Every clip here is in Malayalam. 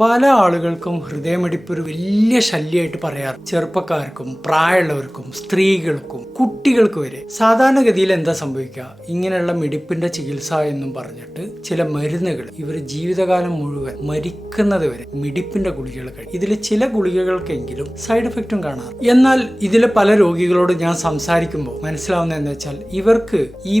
പല ആളുകൾക്കും ഹൃദയമിടിപ്പ് ഒരു വലിയ ശല്യമായിട്ട് പറയാറ്. ചെറുപ്പക്കാർക്കും പ്രായമുള്ളവർക്കും സ്ത്രീകൾക്കും കുട്ടികൾക്ക് വരെ സാധാരണഗതിയിൽ എന്താ സംഭവിക്കുക? ഇങ്ങനെയുള്ള മിടിപ്പിന്റെ ചികിത്സ എന്നും പറഞ്ഞിട്ട് ചില മരുന്നുകൾ ഇവർ ജീവിതകാലം മുഴുവൻ മരിക്കുന്നത് വരെ മിടിപ്പിന്റെ ഗുളികകൾ കഴിയും ഇതിൽ ചില ഗുളികകൾക്കെങ്കിലും സൈഡ് എഫക്റ്റും കാണാറ്. എന്നാൽ ഇതിലെ പല രോഗികളോട് ഞാൻ സംസാരിക്കുമ്പോൾ മനസ്സിലാവുന്ന എന്താ വെച്ചാൽ ഇവർക്ക് ഈ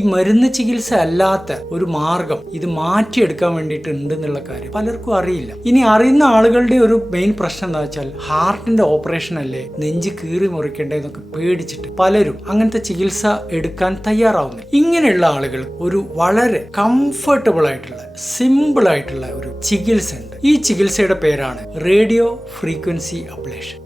മരുന്ന് ചികിത്സ അല്ലാത്ത ഒരു മാർഗം ഇത് മാറ്റിയെടുക്കാൻ വേണ്ടിയിട്ട് ഉണ്ടെന്നുള്ള കാര്യം പലർക്കും അറിയില്ല. ഇനി അറിയുന്ന ആളുകളുടെ ഒരു മെയിൻ പ്രശ്നം എന്താ വെച്ചാൽ ഹാർട്ടിന്റെ ഓപ്പറേഷൻ അല്ലേ? നെഞ്ച് കീറി മുറിക്കേണ്ടതെന്നൊക്കെ പേടിച്ചിട്ട് പലരും അങ്ങനത്തെ ചികിത്സ എടുക്കാൻ തയ്യാറാവുന്നു ഇങ്ങനെയുള്ള ആളുകൾ ഒരു വളരെ കംഫർട്ടബിൾ ആയിട്ടുള്ള സിമ്പിൾ ആയിട്ടുള്ള ഒരു ചികിത്സ ഉണ്ട്. ഈ ചികിത്സയുടെ പേരാണ് റേഡിയോ ഫ്രീക്വൻസി അപ്ലേഷൻ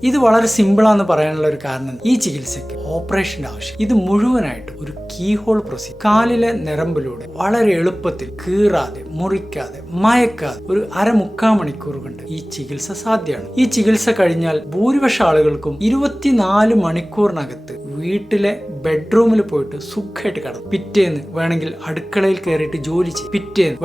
ഇത് വളരെ സിമ്പിളാന്ന് പറയാനുള്ള ഒരു കാരണം ഈ ചികിത്സയ്ക്ക് ഓപ്പറേഷന്റെ ആവശ്യം. ഇത് മുഴുവനായിട്ട് ഒരു കീഹോൾ പ്രൊസീജർ കാലിലെ നിരമ്പിലൂടെ വളരെ എളുപ്പത്തിൽ കീറാതെ മുറിക്കാതെ മയക്കാതെ ഒരു അരമുക്കാൽ മണിക്കൂർ കൊണ്ട് ഈ ചികിത്സ സാധ്യമാണ്. ഈ ചികിത്സ കഴിഞ്ഞാൽ ഭൂരിപക്ഷ ആളുകൾക്കും ഇരുപത്തിനാല് മണിക്കൂറിനകത്ത് വീട്ടിലെ ബെഡ്റൂമിൽ പോയിട്ട് സുഖമായിട്ട് കിടന്നു. പിറ്റേന്ന് വേണമെങ്കിൽ അടുക്കളയിൽ കയറിയിട്ട് ജോലി ചെയ്യും. പിറ്റേന്ന്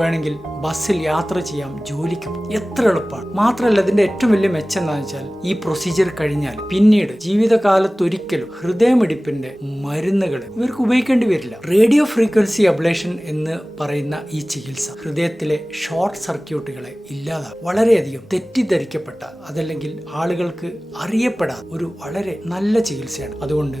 വേണമെങ്കിൽ ബസ്സിൽ യാത്ര ചെയ്യാം ജോലിക്കും. എത്ര എളുപ്പമാണ്. മാത്രമല്ല ഇതിന്റെ ഏറ്റവും വലിയ മെച്ചം എന്താണെന്ന് വെച്ചാൽ ഈ പ്രൊസീജിയർ കഴിഞ്ഞാൽ പിന്നീട് ജീവിതകാലത്തൊരിക്കലും ഹൃദയമിടിപ്പിന്റെ മരുന്നുകൾ ഇവർക്ക് ഉപയോഗിക്കേണ്ടി വരില്ല. റേഡിയോ ഫ്രീക്വൻസി അബ്ലേഷൻ എന്ന് പറയുന്ന ഈ ചികിത്സ ഹൃദയത്തിലെ ഷോർട്ട് സർക്യൂട്ടുകളെ ഇല്ലാതാക്കും. വളരെയധികം തെറ്റിദ്ധരിക്കപ്പെട്ട അതല്ലെങ്കിൽ ആളുകൾക്ക് അറിയപ്പെടാത്ത ഒരു വളരെ നല്ല ചികിത്സയാണ്. അതുകൊണ്ട്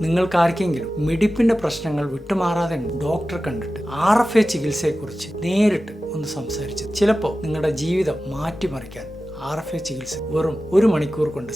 നിങ്ങൾക്ക് ആർക്കെങ്കിലും മിടിപ്പിന്റെ പ്രശ്നങ്ങൾ വിട്ടുമാറാതെ ഡോക്ടറെ കണ്ടിട്ട് ആർ എഫ് എ ചികിത്സയെക്കുറിച്ച് നേരിട്ട് ഒന്ന് സംസാരിച്ചു ചിലപ്പോൾ നിങ്ങളുടെ ജീവിതം മാറ്റിമറിക്കാൻ ആർ എഫ് എ ചികിത്സ വെറും ഒരു മണിക്കൂർ കൊണ്ട്